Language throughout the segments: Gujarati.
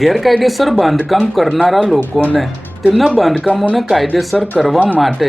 ગેરકાયદેસર બાંધકામ કરનારા લોકોને તેમના બાંધકામોને કાયદેસર કરવા માટે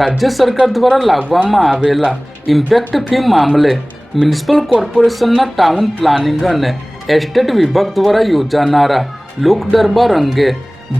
રાજ્ય સરકાર દ્વારા લાવવામાં આવેલા ઇમ્પેક્ટ ફી મામલે મ્યુનિસિપલ કોર્પોરેશનના ટાઉન પ્લાનિંગ અને એસ્ટેટ વિભાગ દ્વારા યોજાનારા લોક દરબાર અંગે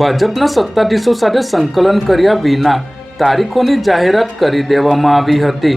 ભાજપના સત્તાધીશો સાથે સંકલન કર્યા વિના તારીખોની જાહેરાત કરી દેવામાં આવી હતી,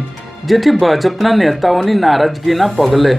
જેથી ભાજપના નેતાઓની નારાજગીના પગલે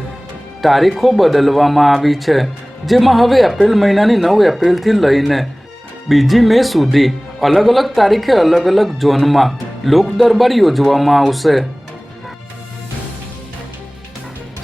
તારીખો બદલવામાં આવી છે. જેમાં હવે એપ્રિલ મહિનાની નવ એપ્રિલથી લઈને બીજી મે સુધી અલગ અલગ તારીખે અલગ અલગ ઝોનમાં લોક દરબાર યોજવામાં આવશે.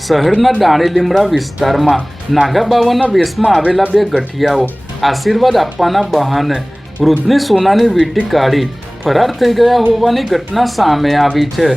શહેરના દાણી લીમડા વિસ્તારમાં નાગાબાવાના વેશમાં આવેલા બે ગઠિયાઓ આશીર્વાદ આપવાના બહાને વૃદ્ધની સોનાની વીંટી કાઢી ફરાર થઈ ગયા હોવાની ઘટના સામે આવી છે,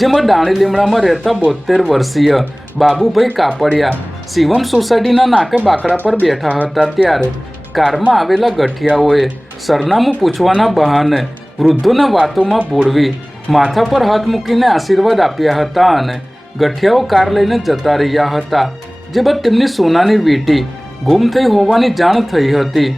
જેમાં દાણી લીમડામાં રહેતા બોતેર વર્ષીય બાબુભાઈ કાપડિયા શિવમ સોસાયટીના નાકે બાકડા પર બેઠા હતા ત્યારે કારમાં આવેલા ગઠિયાઓએ સરનામું પૂછવાના બહાને વૃદ્ધોને વાતોમાં ભોળવી માથા પર હાથ મૂકીને આશીર્વાદ આપ્યા હતા અને ગઠિયાઓ કાર લઈને જતા રહ્યા હતા, જે બાદ તેમની સોનાની વીંટી ગુમ થઈ હોવાની જાણ થઈ હતી.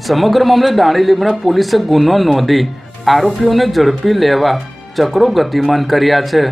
સમગ્ર મામલે દાણી લીમડા પોલીસે ગુનો નોંધી આરોપીઓને ઝડપી લેવા ચક્રો ગતિમાન કર્યા છે.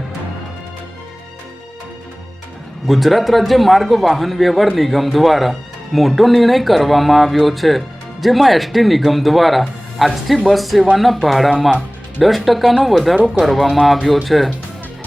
ગુજરાત રાજ્ય માર્ગ વાહન વ્યવહાર નિગમ દ્વારા મોટો નિર્ણય કરવામાં આવ્યો છે, જેમાં એસટી નિગમ દ્વારા આજથી બસ સેવાના ભાડામાં દસ ટકાનો વધારો કરવામાં આવ્યો છે.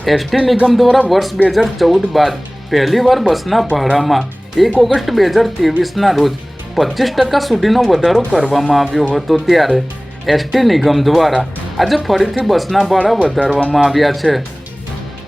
એસટી નિગમ દ્વારા વર્ષ બે હજાર ચૌદ બાદ પહેલીવાર બસના ભાડામાં એક ઓગસ્ટ બે હજાર ત્રેવીસના રોજ પચીસ ટકા સુધીનો વધારો કરવામાં આવ્યો હતો ત્યારે એસટી નિગમ દ્વારા આજે ફરીથી બસના ભાડા વધારવામાં આવ્યા છે.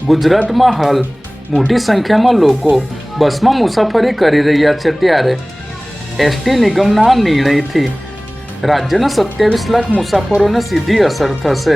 ગુજરાતમાં હાલ મોટી સંખ્યામાં લોકો બસમાં મુસાફરી કરી રહ્યા છે ત્યારે એસટી નિગમના નિર્ણયથી રાજ્યના સત્યાવીસ લાખ મુસાફરોને સીધી અસર થશે.